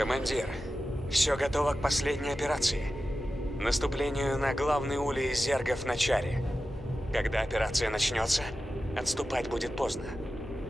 Командир, все готово к последней операции. Наступлению на главный улей зергов на Чаре. Когда операция начнется, отступать будет поздно.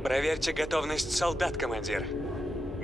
Проверьте готовность солдат, командир.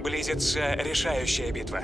Близится решающая битва.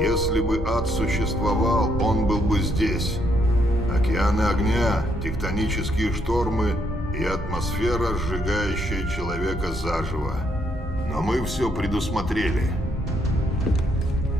Если бы ад существовал, он был бы здесь. Океаны огня, тектонические штормы и атмосфера, сжигающая человека заживо. Но мы все предусмотрели.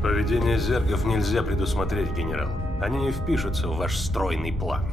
Поведение зергов нельзя предусмотреть, генерал. Они не впишутся в ваш стройный план.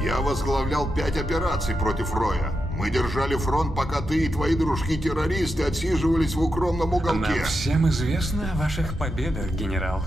Я возглавлял пять операций против Роя. Мы держали фронт, пока ты и твои дружки-террористы отсиживались в укромном уголке. Нам всем известно о ваших победах, генерал.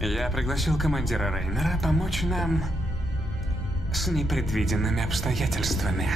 Я пригласил командира Рейнера помочь нам с непредвиденными обстоятельствами.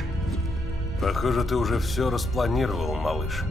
Похоже, ты уже все распланировал, малыш.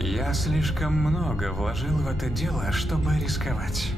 Я слишком много вложил в это дело, чтобы рисковать.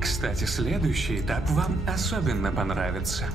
Кстати, следующий этап вам особенно понравится.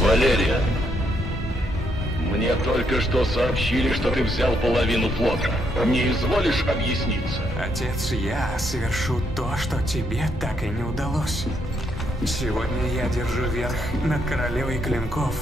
Валерия, мне только что сообщили, что ты взял половину флота. Не изволишь объясниться? Отец, я совершу то, что тебе так и не удалось. Сегодня я держу верх над королевой клинков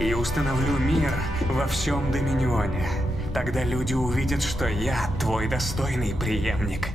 и установлю мир во всем Доминионе. Тогда люди увидят, что я твой достойный преемник.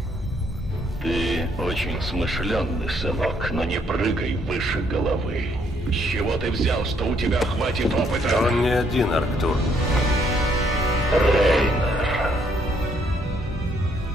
Ты очень смышленный, сынок, но не прыгай выше головы. С чего ты взял, что у тебя хватит опыта? Он не один, Арктур. Рейнер.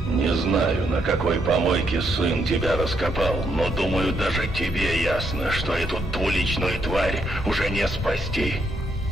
Не знаю, на какой помойке сын тебя раскопал, но думаю, даже тебе ясно, что эту двуличную тварь уже не спасти.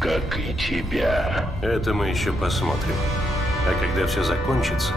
Как и тебя. Это мы еще посмотрим. А когда все закончится,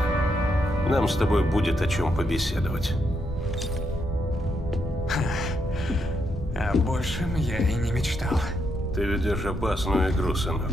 нам с тобой будет о чем побеседовать. О большем я и не мечтал. Ты ведешь опасную игру, сынок.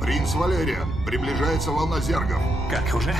Принц Валерия, приближается волна зергов. Как уже?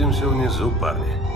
Увидимся внизу, парни.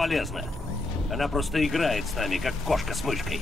На пролом бесполезно. Она просто играет с нами, как кошка с мышкой.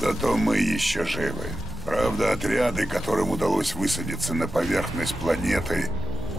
Зато мы еще живы. Правда, отряды, которым удалось высадиться на поверхность планеты,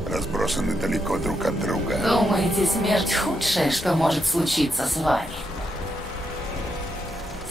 разбросаны далеко друг от друга. Думаете, смерть худшее, что может случиться с вами?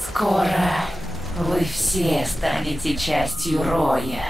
Скоро вы все станете частью Роя.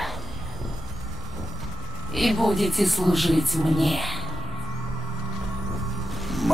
И будете служить мне.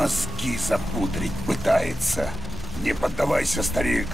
Мозги запудрить пытается. Не поддавайся, старик.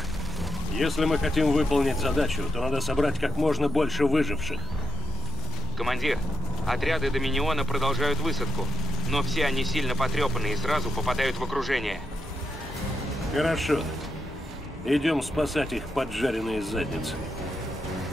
Если мы хотим выполнить задачу, то надо собрать как можно больше выживших. Командир, отряды Доминиона продолжают высадку, но все они сильно потрепаны и сразу попадают в окружение. Хорошо. Идем спасать их поджаренные задницы.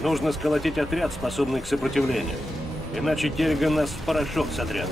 Нужно сколотить отряд, способный к сопротивлению. Иначе Керриган нас в порошок сотрет.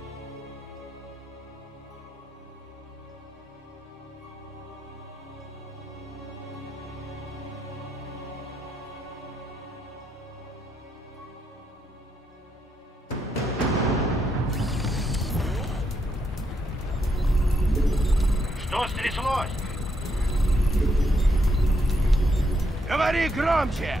Громче!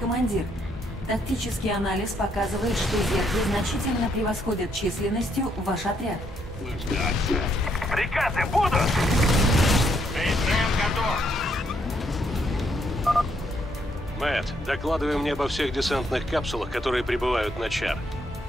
Командир, тактический анализ показывает, что зерги значительно превосходят численностью ваш отряд. Приказы будут? КСМ готов. Мэтт, докладывай мне обо всех десантных капсулах, которые прибывают на Чар.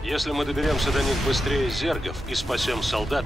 Если мы доберемся до них быстрее зергов и спасем солдат,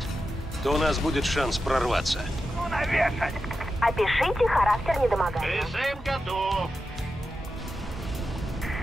то у нас будет шанс прорваться. Ну, навешать! Опишите характер недомогания. КСМ готов.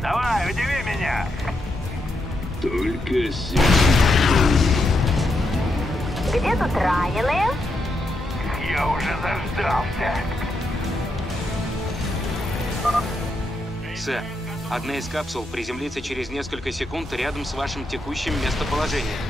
Давай, удиви меня. Где тут раненые? Я уже заждался. Сэр, одна из капсул приземлится через несколько секунд рядом с вашим текущим местоположением.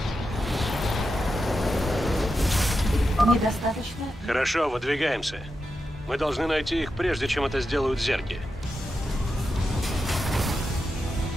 Недостаточно? Хорошо, выдвигаемся. Мы должны найти их, прежде чем это сделают зерги.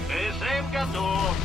КСМ готов.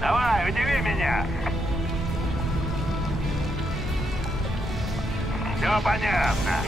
Давай, удиви меня. Все понятно.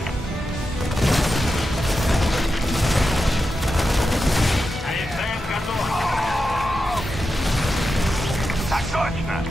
Так точно.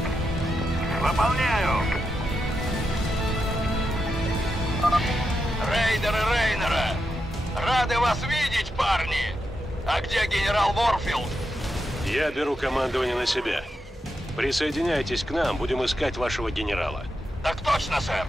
Выполняю. Рейдеры Рейнера, рады вас видеть, парни. А где генерал Ворфилд? Я беру командование на себя. Присоединяйтесь к нам, будем искать вашего генерала. Так точно, сэр.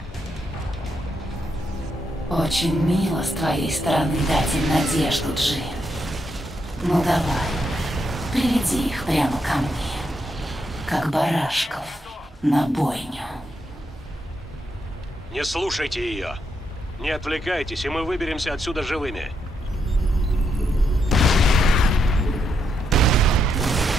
Очень мило с твоей стороны дать им надежду, Джин. Ну давай, приведи их прямо ко мне, как барашков на бойню. Не слушайте ее. Не отвлекайтесь, и мы выберемся отсюда живыми.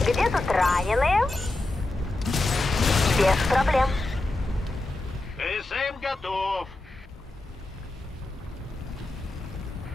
Где тут раненые? Без проблем. КСМ готов.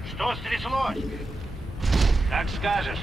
Что стряслось? Как скажешь.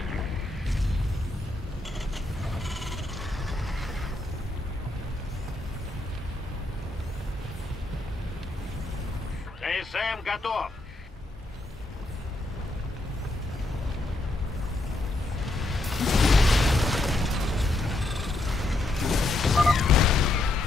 КСМ готов.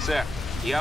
Сэр,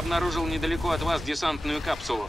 я обнаружил недалеко от вас десантную капсулу.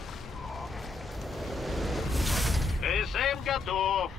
КСМ готов.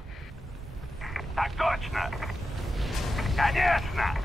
Так точно. Конечно.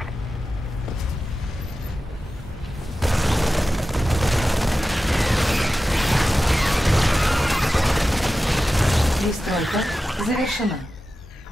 Пристройка завершена.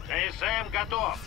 КСМ готов.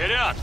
Вперед!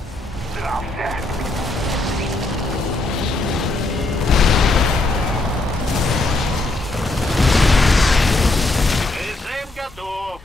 КСМ готов.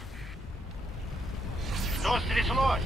Что стряслось?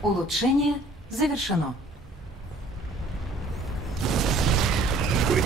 Улучшение завершено.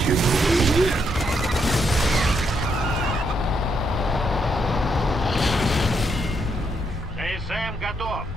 КСМ готов.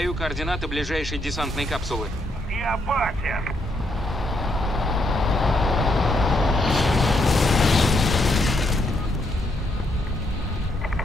Передаю координаты ближайшей десантной капсулы. И опасен.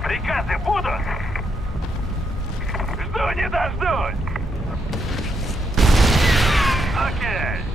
Приказы будут? Жду не дождусь. Окей.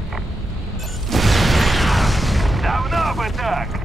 Давно бы так.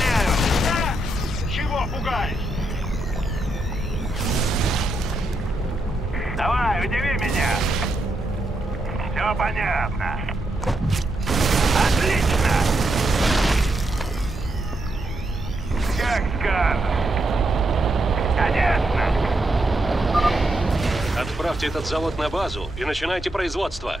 Этот завод на базу и начинайте производство.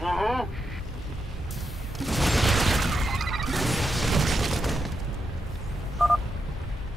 Угу.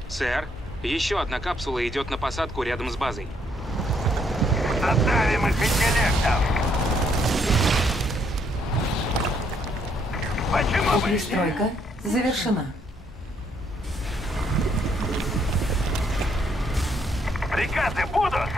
Сэр, еще одна капсула идет на посадку рядом с базой. Заставим их интеллектом. Почему бы... Пристройка завершена. Приказы будут?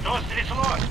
Что стряслось?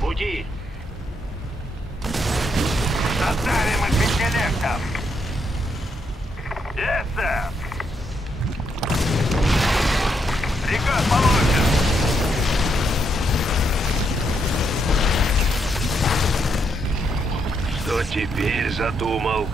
Буди. Заставим их интеллектом. Yes, sir. Приказ получен. Что теперь задумал?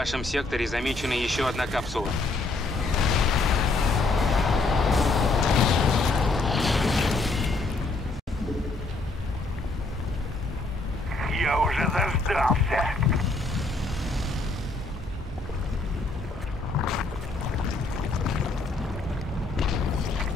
Вашем секторе замечена еще одна капсула. Я уже заждался.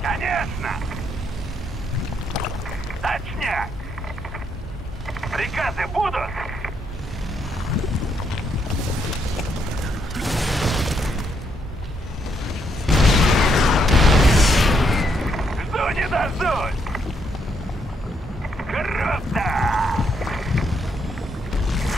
Конечно! Точняк! Приказы будут? Жду не дождусь! Круто!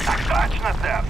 Так точно, сэр!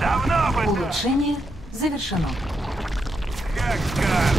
Давно бы, сэр! Улучшение завершено. Как скажешь!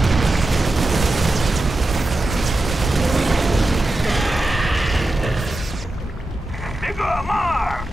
Бегом, марш!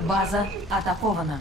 База атакована.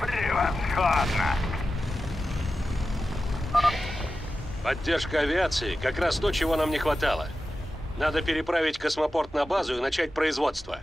Превосходно! Поддержка авиации – как раз то, чего нам не хватало. Надо переправить космопорт на базу и начать производство.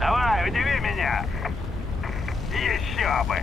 Давай, удиви меня! Еще бы!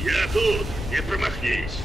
Я тут, не промахнись.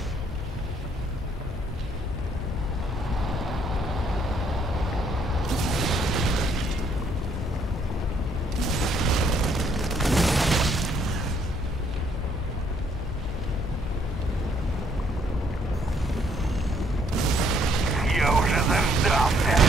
Я уже заждался!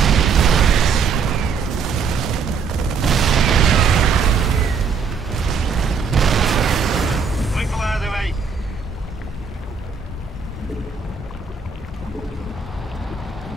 Выкладывай!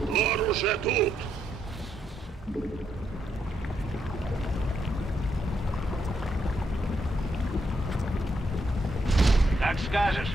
Лор уже тут. Как скажешь.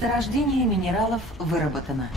Месторождение минералов выработано.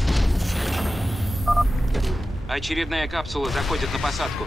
Очередная капсула заходит на посадку.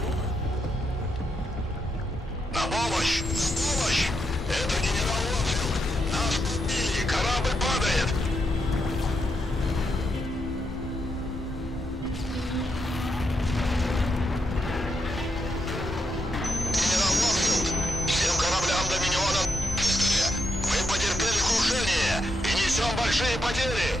Несем большие потери!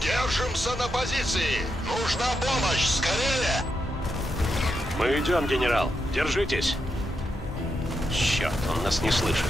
Держимся на позиции! Нужна помощь! Скорее! Мы идем, генерал. Держитесь. Черт, он нас не слышит.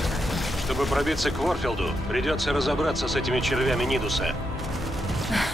Чтобы пробиться к Ворфилду, придется разобраться с этими червями Нидуса.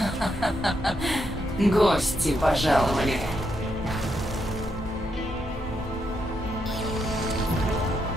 Гости пожаловали.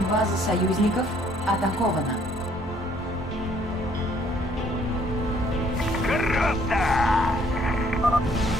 База союзников атакована. Круто!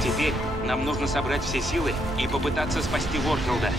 Теперь нам нужно собрать все силы и попытаться спасти Ворфилда.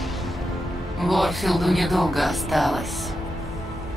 Ворфилду недолго осталось.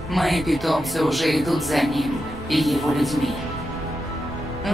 Мои питомцы уже идут за ним и его людьми.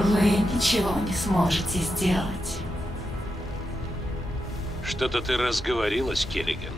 Вы ничего не сможете сделать. Что-то ты разговорилась, Керриган.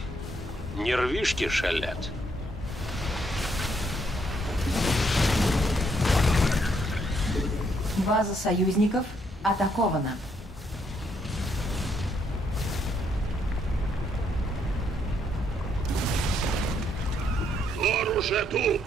Нервишки шалят. База союзников атакована. Лор уже тут!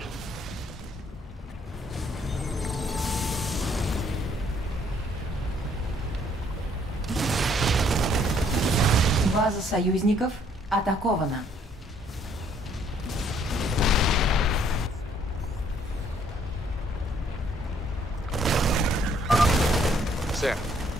База союзников атакована.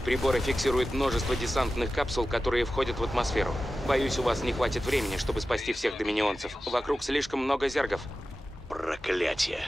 Приборы фиксируют множество десантных капсул, которые входят в атмосферу. Боюсь, у вас не хватит времени, чтобы спасти всех доминионцев. Вокруг слишком много зергов. Проклятие.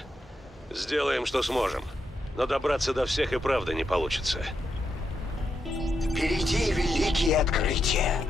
Сделаем, что сможем. Но добраться до всех и правда не получится. Впереди великие открытия.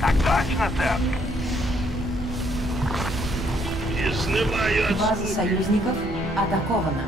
Так точно, сэр. База союзников атакована.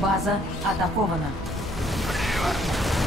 База атакована.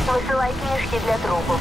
Высылай книжки для трупов.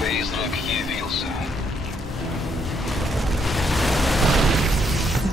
Призрак явился.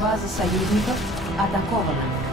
База союзников атакована.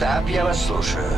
Штаб, я вас слушаю.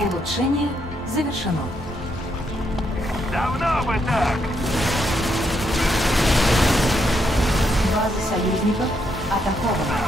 Улучшение завершено. Давно бы так. База союзников атакована.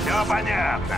Все понятно.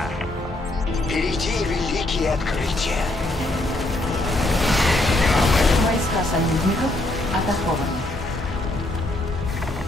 Впереди великие открытия. Войска союзников атакованы.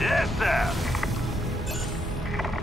Есть, сэр.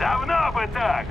Давно бы так.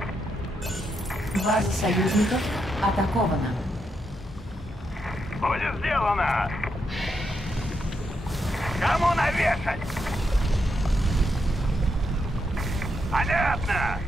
База союзников атакована. Будет сделано. Кому навешать? Понятно.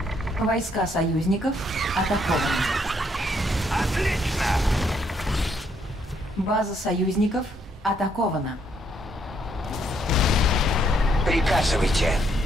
Войска союзников атакованы. Отлично. База союзников атакована. Приказывайте.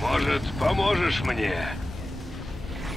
Может, поможешь мне?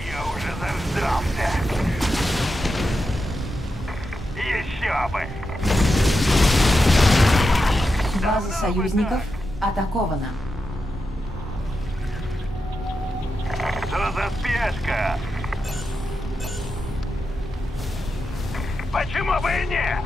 Я уже заждался. Еще бы. База союзников атакована. Что за спешка? Почему бы и нет?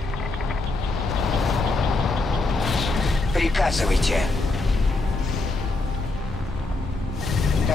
Приказывайте.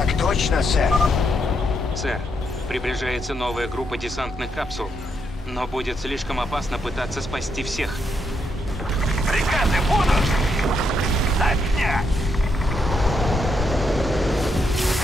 Так точно, сэр. Сэр, приближается новая группа десантных капсул. Но будет слишком опасно пытаться спасти всех. Приказы будут? Точнее.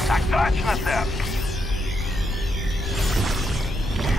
Так точно, сэр.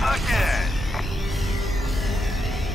Окей.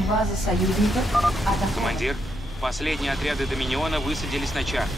База союзников атакована. Командир, последние отряды Доминиона высадились на чар.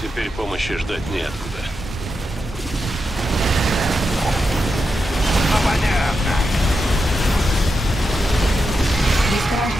Теперь помощи ждать неоткуда.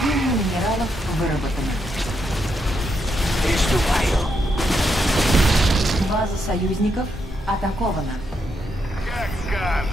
Месторождение минералов выработано. Приступаю. База союзников атакована. Как скажешь.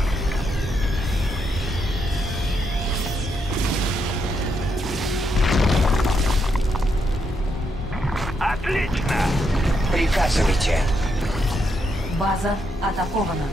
Отлично! Приказывайте. База атакована.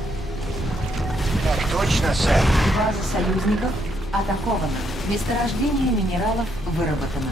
Так точно, сэр. База союзников атакована. Месторождение минералов выработано.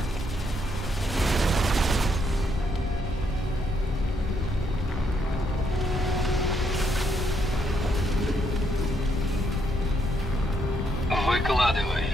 Выкладывай.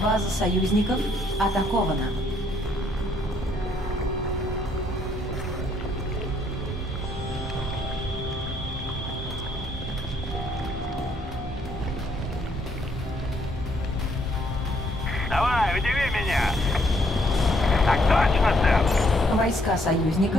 База союзников атакована.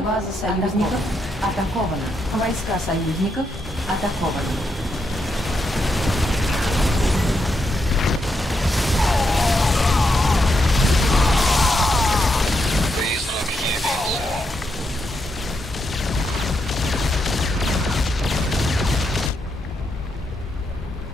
База союзников атакована. Войска союзников атакованы.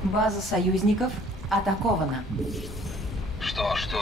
База союзников атакована. Что, что?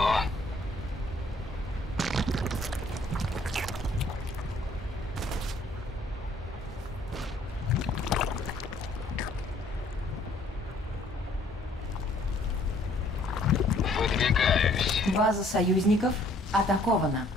База союзников атакована.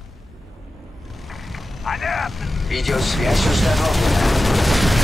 Понятно. Видеосвязь установлена.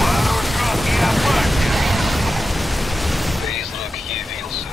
Вооружен и опасен. Признак явился.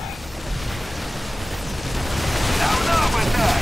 Давно бы так.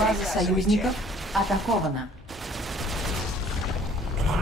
База союзников атакована.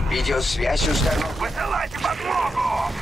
Видеосвязь установлена. Высылайте подмогу!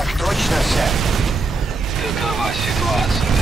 Так точно, сэр. Какова ситуация?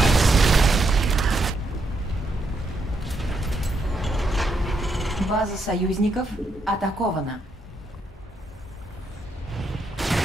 База союзников атакована.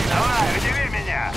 Давай, удиви меня!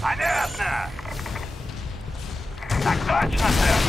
Понятно! Так точно, сэр!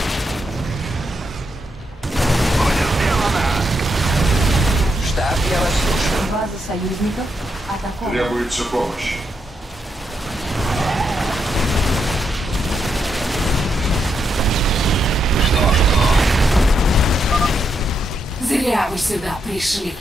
Будет сделано! Штаб, я вас слушаю. База союзников атакована. Требуется помощь. Зря вы сюда пришли.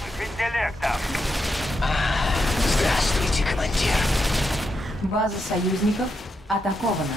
С интеллектом! Здравствуйте, командир. База союзников атакована.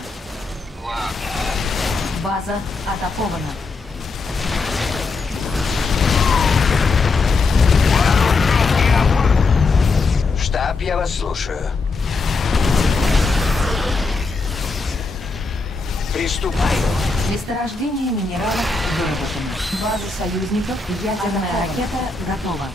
База атакована. Штаб, я вас слушаю. Приступаю. Месторождение минералов выработано. База союзников ядерная ракета готова.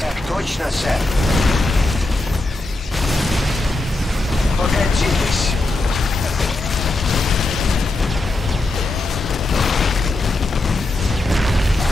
Так точно, сэр. Погодитесь.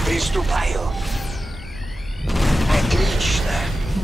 Приступаю. Отлично.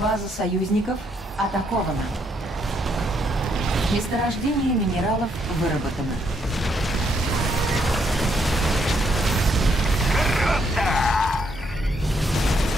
База союзников атакована. Месторождение минералов выработано.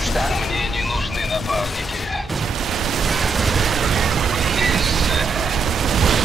Штаб, Мне не нужны напарники.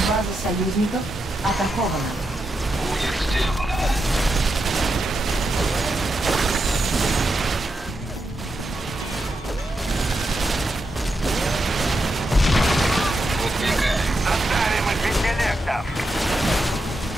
База союзников атакована. Будет сделано.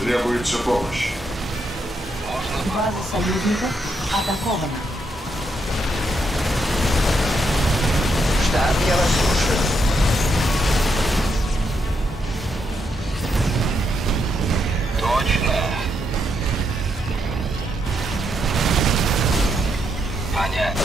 Требуется помощь. База союзников атакована. штаб, я вас слушаю. Точно. Понятно.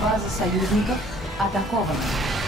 База союзников атакована.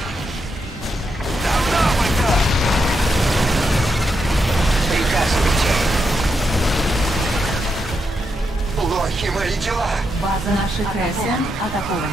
Плохи мои дела. База наших КСМ атакована.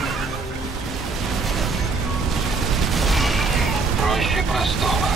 Проще простого.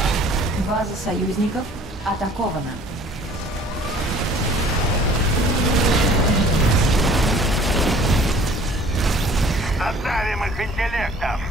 База союзников атакована. Заставим их интеллектом.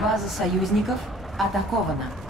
База союзников атакована.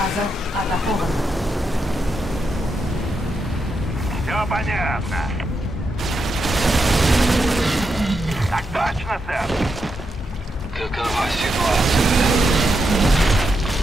База атакована. Все понятно. Так точно, сэр. Какова ситуация?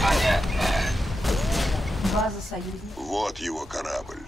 Понятно. База союзников. Вот его корабль.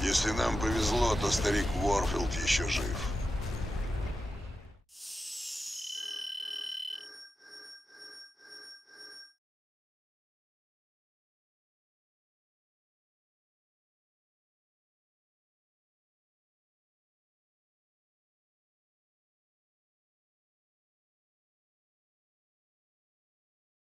Если нам повезло, то старик Уорфилд еще жив.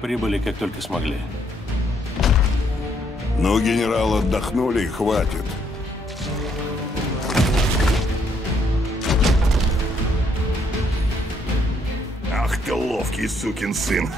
Прибыли, как только смогли. Ну, генерал, отдохнули, хватит. Ах ты ловкий сукин сын.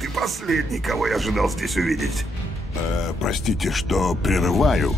Ты последний, кого я ожидал здесь увидеть. Э, простите, что прерываю,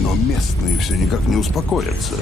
но местные все никак не успокоятся.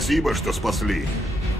Спасибо, что спасли.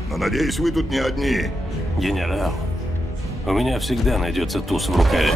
Но надеюсь, вы тут не одни. Генерал, у меня всегда найдется туз в рукаве.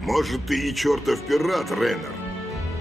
Может, ты и чертов пират, Рейнер.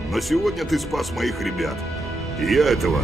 Но сегодня ты спас моих ребят. Я этого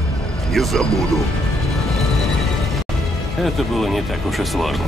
не забуду. Это было не так уж и сложно.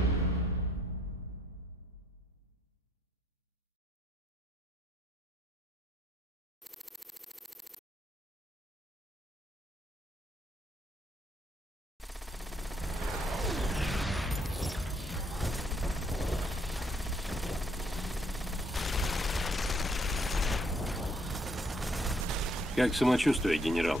Как самочувствие, генерал?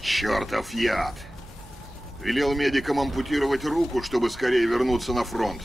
Чертов яд. Велел медикам ампутировать руку, чтобы скорее вернуться на фронт.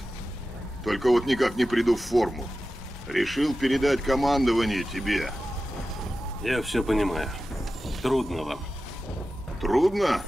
Только вот никак не приду в форму. Решил передать командование тебе. Я все понимаю. Трудно вам. Трудно?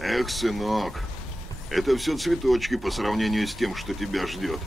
Эх, сынок, это все цветочки по сравнению с тем, что тебя ждет.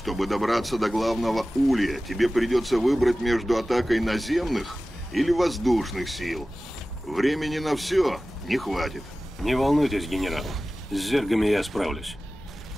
Чтобы добраться до главного улья, тебе придется выбрать между атакой наземных или воздушных сил. Времени на все не хватит. Не волнуйтесь, генерал. С зергами я справлюсь.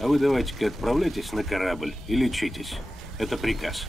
А вы давайте-ка отправляйтесь на корабль и лечитесь. Это приказ.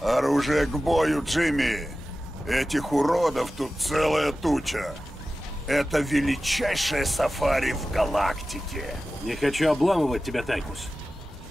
Оружие к бою, Джимми! Этих уродов тут целая туча. Это величайшее сафари в галактике. Не хочу обламывать тебя, Тайкус.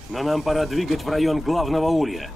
Но нам пора двигать в район главного улья.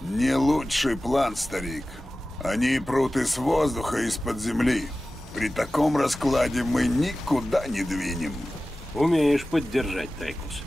Не лучший план, старик. Они прут из воздуха, из-под земли. При таком раскладе мы никуда не двинем. Умеешь поддержать, Тайкус.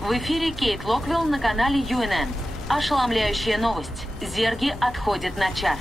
В эфире Кейт Локвилл на канале UNN. Ошеломляющая новость. Зерги отходят на чар.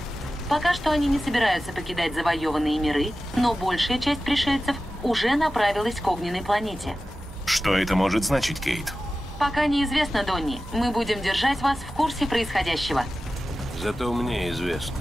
Пока что они не собираются покидать завоеванные миры, но большая часть пришельцев уже направилась к огненной планете. Что это может значить, Кейт? Пока неизвестно, Донни. Мы будем держать вас в курсе происходящего. Зато мне известно.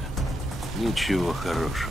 Ничего хорошего.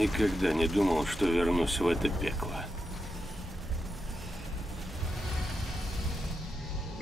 Никогда не думал, что вернусь в это пекло.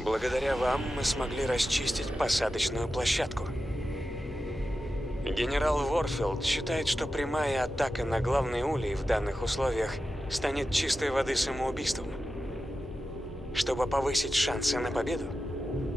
Благодаря вам мы смогли расчистить посадочную площадку. Генерал Ворфилд считает, что прямая атака на главный улей в данных условиях станет чистой воды самоубийством. Чтобы повысить шансы на победу,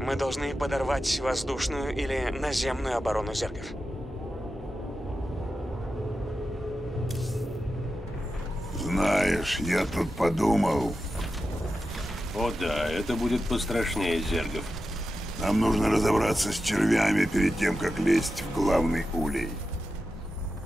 мы должны подорвать воздушную или наземную оборону зергов. Знаешь, я тут подумал, О да, это будет пострашнее зергов. нам нужно разобраться с червями перед тем, как лезть в главный улей.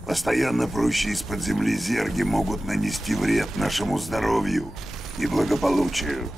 Постоянно прущие из-под земли зерги могут нанести вред нашему здоровью и благополучию.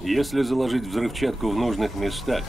Если заложить взрывчатку в нужных местах,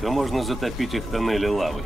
то можно затопить их тоннели лавой.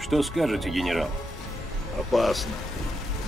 Что скажете, генерал? Опасно,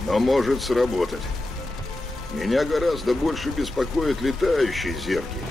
но может сработать. Меня гораздо больше беспокоят летающие зерги.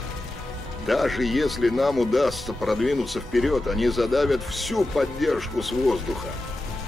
Даже если нам удастся продвинуться вперед, они задавят всю поддержку с воздуха,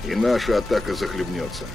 и наша атака захлебнется.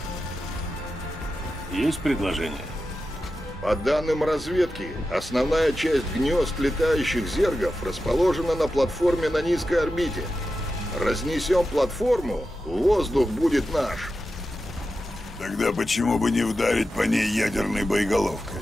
Есть предложение? По данным разведки, основная часть гнезд летающих зергов расположена на платформе на низкой орбите. Разнесем платформу, воздух будет наш. Тогда почему бы не вдарить по ней ядерной боеголовкой?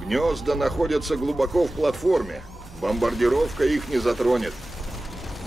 Гнезда находятся глубоко в платформе. Бомбардировка их не затронет.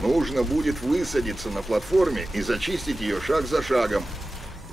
Нужно будет высадиться на платформе и зачистить ее шаг за шагом.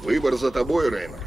Выбор за тобой, Рейнер.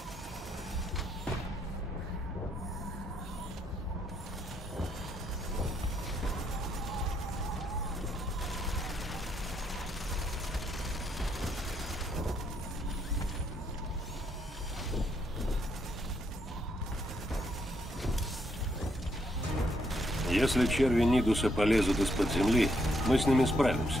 Если черви Нидуса полезут из-под земли, мы с ними справимся.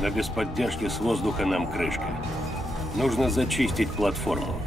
Но без поддержки с воздуха нам крышка. Нужно зачистить платформу.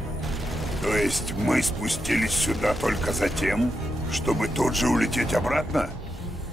То есть мы спустились сюда только за тем, чтобы тут же улететь обратно?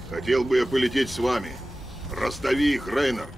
Хотел бы я полететь с вами. Раздави их, Рейнер.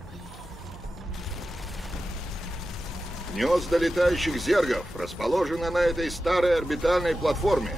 Гнезда летающих зергов расположены на этой старой орбитальной платформе.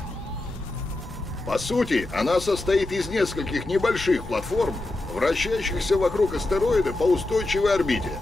По сути, она состоит из нескольких небольших платформ, вращающихся вокруг астероида по устойчивой орбите.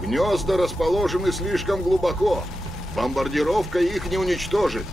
Гнезда расположены слишком глубоко. Бомбардировка их не уничтожит.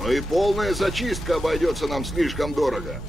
Но и полная зачистка обойдется нам слишком дорого.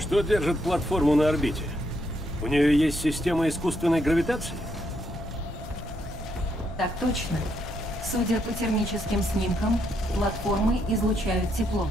Что держит платформу на орбите? У нее есть система искусственной гравитации? Так точно. Судя по термическим снимкам, платформы излучают тепло.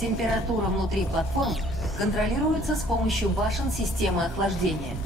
Температура внутри платформ контролируется с помощью башен системы охлаждения.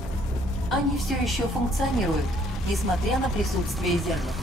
Они все еще функционируют, несмотря на присутствие зергов.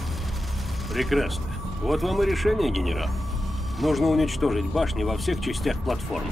Прекрасно. Вот вам и решение, генерал. Нужно уничтожить башни во всех частях платформы.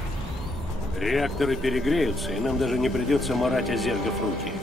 Реакторы перегреются, и нам даже не придется марать о зергов руки.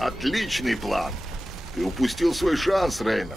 Отличный план. Ты упустил свой шанс, Рейнер.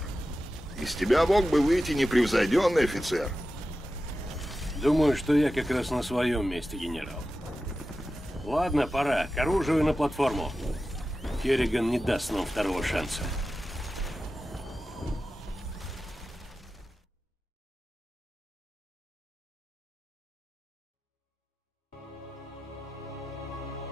Из тебя мог бы выйти непревзойденный офицер. Думаю, что я как раз на своем месте, генерал. Ладно, пора. К оружию на платформу. Керриган не даст нам второго шанса.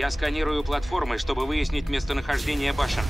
Я сканирую платформы, чтобы выяснить местонахождение башен.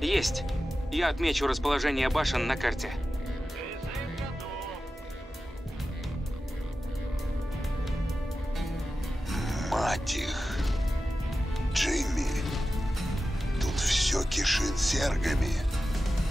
Есть. Я отмечу расположение башен на карте. Мать их. Джимми, тут все кишит зергами.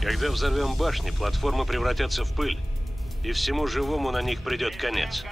Когда взорвем башни, платформы превратятся в пыль, и всему живому на них придет конец.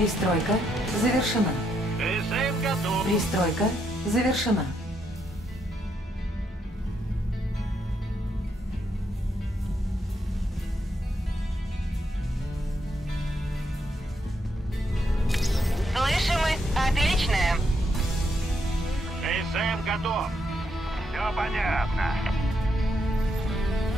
Пристройка завершена. Пристройка завершена.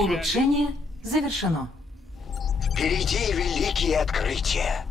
Улучшение завершено. Впереди великие открытия.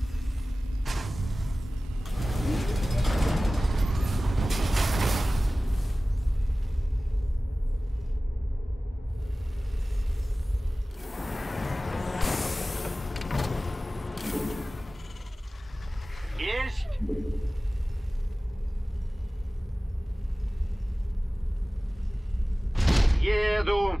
Еду.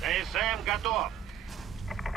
ТСМ готов.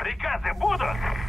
Приказы будут?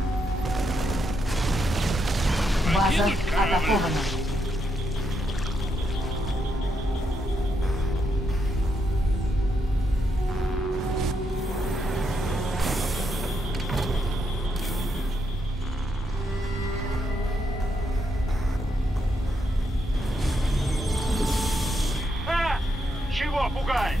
Чего пугаешь?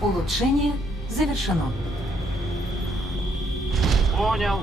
Улучшение завершено. Понял.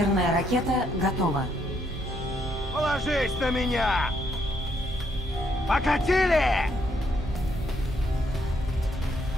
Ядерная ракета готова. Положись на меня! Покатили!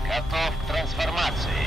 Готов к трансформации.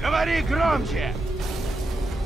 Говори громче!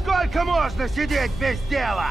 Сколько можно сидеть без дела?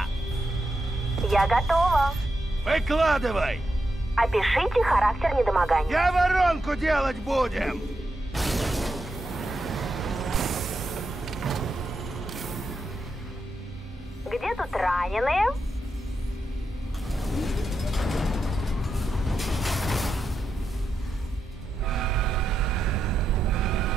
Я готова. Выкладывай! Опишите характер недомогания. Я воронку делать будем!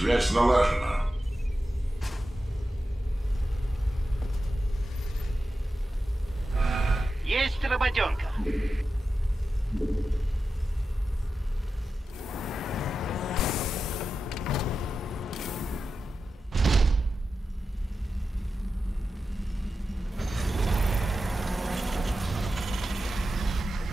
Связь налажена.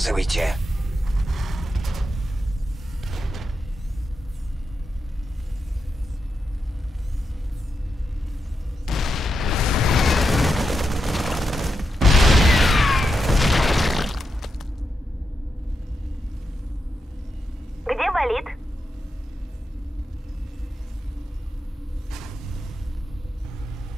Приказывайте.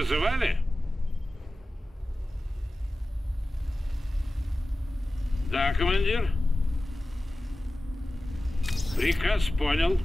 Вызывали? Да, командир. Приказ понял.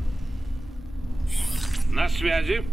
На связи.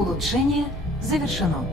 Улучшение завершено.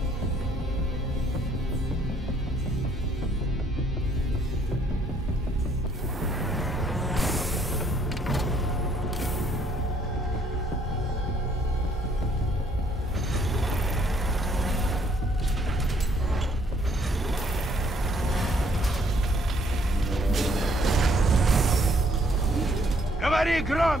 Гром!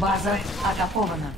База атакована.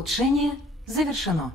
Улучшение завершено.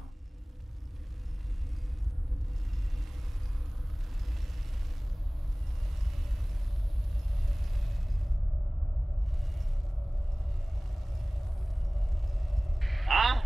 А?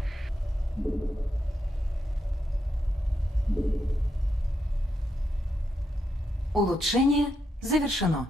Улучшение завершено.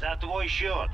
За твой счет.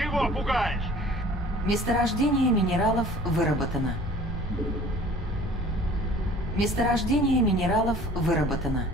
Чего пугаешь? Месторождение минералов выработано. Месторождение минералов выработано.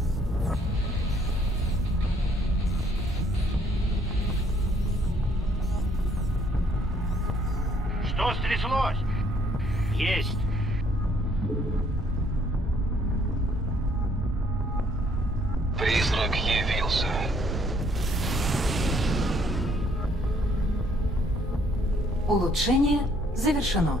Улучшение завершено.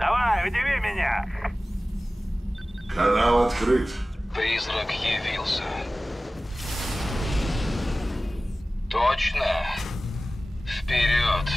Давай, удиви меня. Канал открыт. Призрак явился. Точно. Вперед.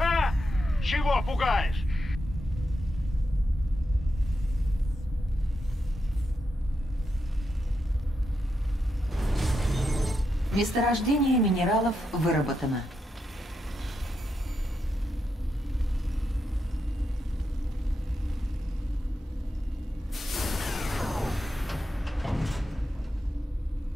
А? Чего пугаешь? Месторождение минералов выработано.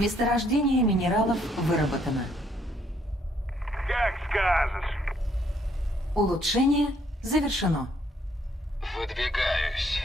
Месторождение минералов выработано. Как скажешь. Улучшение завершено. Выдвигаюсь.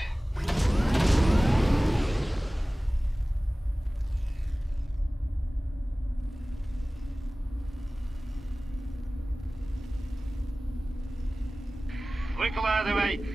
Выкладывай.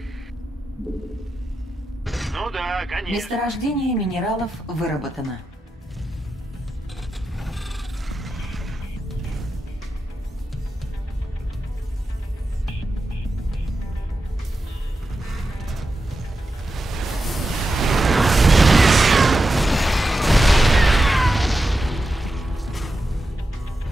Ну да, конечно. Месторождение минералов выработано.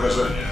Указания?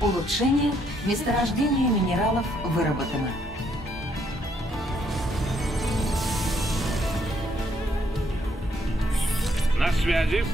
Улучшение месторождение минералов выработано. На связи.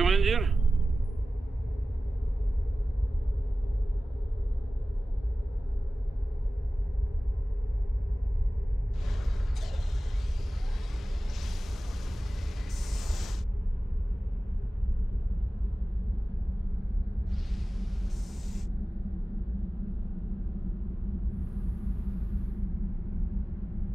Командир?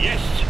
Есть!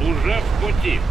Уже в пути.